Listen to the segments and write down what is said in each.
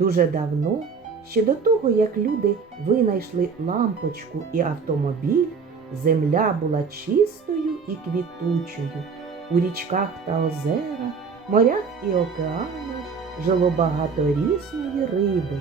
Дуже давно, ще до того, як люди винайшли лампочку і автомобіль, земля була чистою і квітучою. У річках та озерах, морях і океанах жило багато різної риби.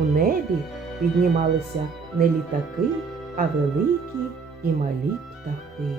У небі піднімалися не літаки, а великі і малі птахи.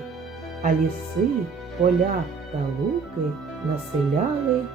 А ліси, поля та луки населяли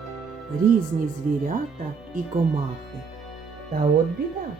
різні звірята і комахи. Та от біда.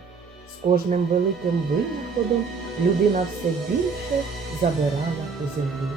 З кожним великим винаходом людина все більше забирала у землі.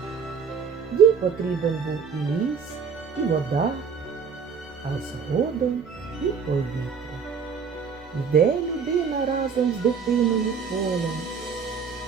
Їй потрібен був і ліс, і вода, а згодом і повітря. Йде людина разом з дитиною полем,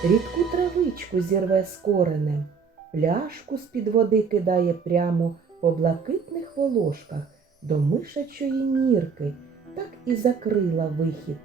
рідку травичку зірве з коренем, пляшку з-під води кидає прямо по блакитних волошках до мишачої нірки, так і закрила вихід.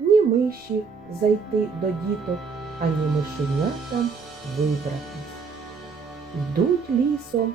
Ні миші зайти до діток, ані мишенятам вибратись. Йдуть лісом,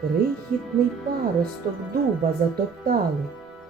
крихітний паросток дуба затоптали,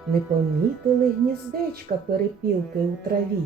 не помітили гніздечка перепілки у траві,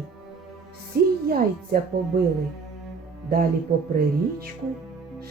всі яйця побили. Далі попри річку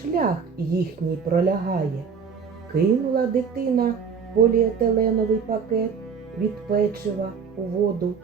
шлях їхній пролягає. Кинула дитина поліетиленовий пакет від печива у воду.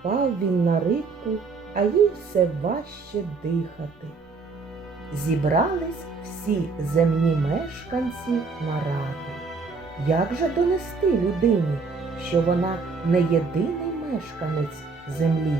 Впав він на рибку, а їй все важче дихати. Зібрались всі земні мешканці на раду. Як же донести людині, що вона не єдиний мешканець землі?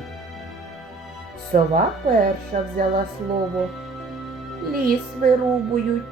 Сова перша взяла слово. Ліс вирубують,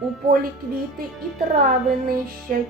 у полі квіти і трави нищать,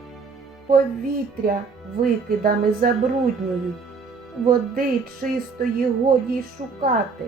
повітря викидами забруднюють, води чистої годі й шукати.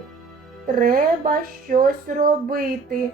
Треба щось робити.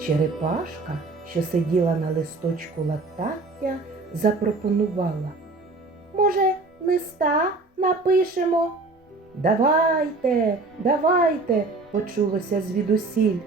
Черепашка, що сиділа на листочку латаття, запропонувала. Може, листа напишемо? Давайте, давайте, почулося звідусіль.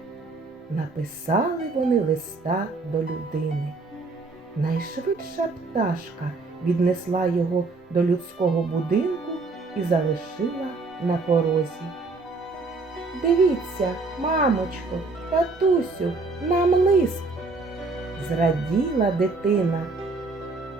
Написали вони листа до людини. Найшвидша пташка віднесла його до людського будинку і залишила на порозі. Дивіться, мамочко, татусю, нам лист. Зраділа дитина.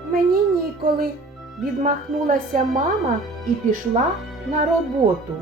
Мені ніколи, відмахнулася мама і пішла на роботу.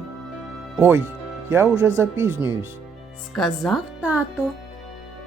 Ой, я уже запізнююсь. сказав тато.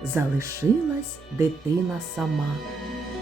Залишилась дитина сама.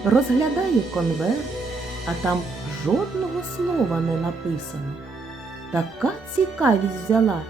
Розглядає конверт, а там жодного слова не написано. Така цікавість взяла,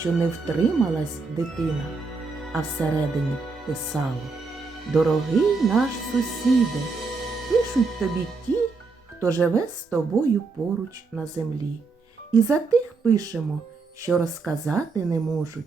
що не втрималась дитина, а всередині писало Дорогий наш сусіде, пишуть тобі ті, хто живе з тобою поруч на землі. І за тих пишемо, що розказати не можуть.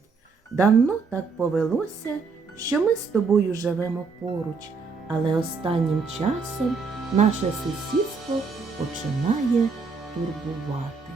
Давно так повелося, що ми з тобою живемо поруч, але останнім часом наше сусідство починає турбувати.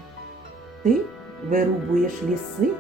Ти вирубуєш ліси,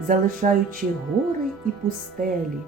залишаючи гори і пустелі.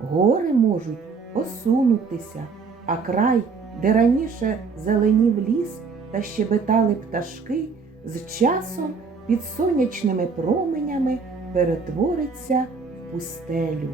Гори можуть осунутися, а край, де раніше зеленів ліс та щебетали пташки, з часом під сонячними променями перетвориться в пустелю.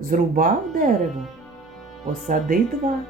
Зрубав дерево, посади два,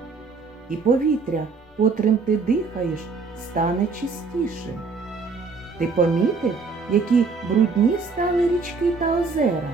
і повітря, котрим ти дихаєш, стане чистішим. Ти помітив, які брудні стали річки та озера,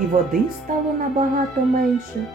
і води стало набагато менше.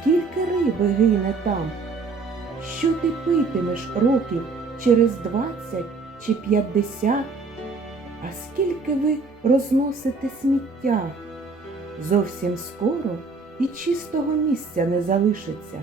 Скільки риби гине там? Що ти питимеш років через двадцять чи п'ятдесят? А скільки ви розносите сміття? Зовсім скоро і чистого місця не залишиться.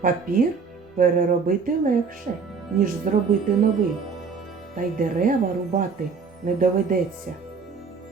Папір переробити легше, ніж зробити новий, та й дерева рубати не доведеться.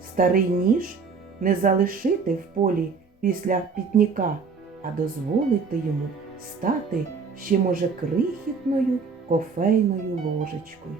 Старий ніж не залишити в полі після пітніка, а дозволити йому стати ще, може, крихітною кофейною ложечкою.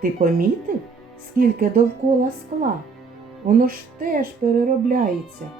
Ти помітив, скільки довкола скла? Воно ж теж переробляється,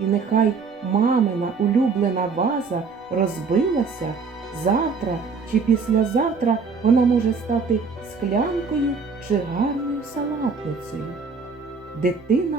і нехай мамина улюблена ваза розбилася, завтра чи післязавтра вона може стати склянкою чи гарною салатницею. Дитина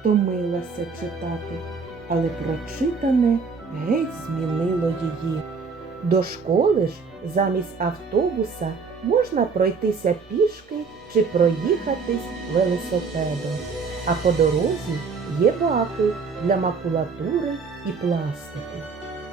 втомилася читати, але прочитане геть змінило її. До школи ж замість автобуса можна пройтися пішки чи проїхатись велосипедом, а по дорозі є баки для макулатури і пластику.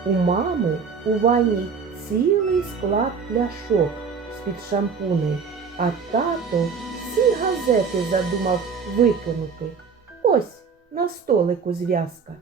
У мами у ванні цілий склад пляшок з-під шампуней, а тато всі газети задумав викинути. Ось на столику зв'язка.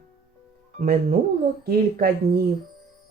Минуло кілька днів.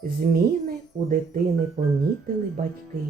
Зміни у дитини помітили батьки,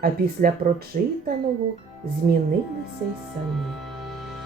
а після прочитаного змінилися й самі.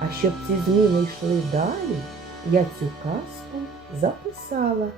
А щоб ці зміни йшли далі, я цю казку записала.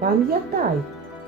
Пам'ятай,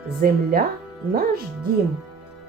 земля наш дім,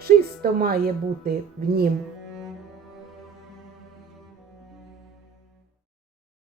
чисто має бути в нім.